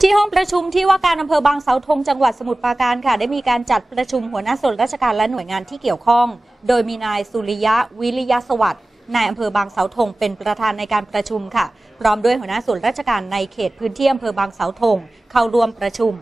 ที่ห้องประชุมที่ว่าการอำเภอบางเสาธงจังหวัดสมุทรปราการค่ะ ได้มีการจัดประชุมหัวหน้าส่วนราชการและหน่วยงานที่เกี่ยวข้อง โดยมีนายสุริยะวิริยสวัสดิ์นายอำเภอบางเสาธงเป็นประธานในการประชุมค่ะ พร้อมด้วยหัวหน้าส่วนราชการในเขตพื้นที่อำเภอบางเสาธงเข้าร่วมประชุม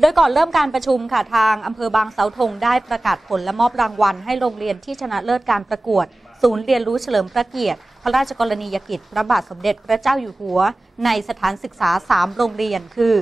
โดยก่อนเริ่มการประชุมค่ะทางอำเภอบางเสาธงได้ประกาศผลและมอบรางวัลให้โรงเรียนที่ชนะเลิศการประกวด ศูนย์เรียนรู้เฉลิมพระเกียรติ พระราชกรณียกิจ พระบาทสมเด็จพระเจ้าอยู่หัว ในสถานศึกษา 3 โรงเรียน คือ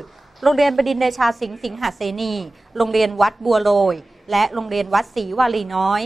โรงเรียนบดินทรเดชาสิงห์สิงหเสนี โรงเรียนวัดบัวโรย และโรงเรียนวัดศรีวาลีน้อย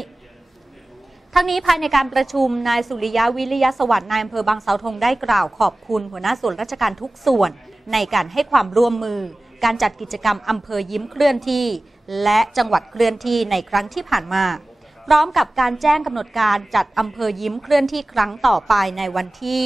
ทั้งนี้ภายในการประชุมนายสุริยะวิริยสวัสดิ์นายอำเภอบางเสาธงได้กล่าวขอบคุณหัวหน้าส่วนราชการทุกส่วน ในการให้ความร่วมมือ การจัดกิจกรรมอำเภอยิ้มเคลื่อนที่ และจังหวัดเคลื่อนที่ในครั้งที่ผ่านมา พร้อมกับการแจ้งกำหนดการจัดอำเภอยิ้มเคลื่อนที่ครั้งต่อไปในวันที่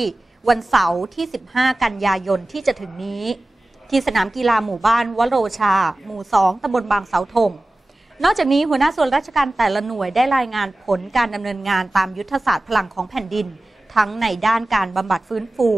วันเสาร์ที่ 15 กันยายนที่จะถึงนี้ ที่สนามกีฬาหมู่บ้านวโรชา หมู่ 2ตำบลบางเสาธงนอกจากนี้หัวหน้าส่วนราชการแต่ละหน่วยได้รายงานผลการดำเนินงานตามยุทธศาสตร์พลังของแผ่นดิน ทั้งในด้านการบำบัดฟื้นฟู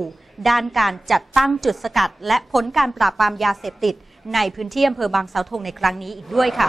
ด้านการจัดตั้งจุดสกัด และผลการปราบปรามยาเสพติด ในพื้นที่อำเภอบางเสาธงในครั้งนี้อีกด้วยค่ะ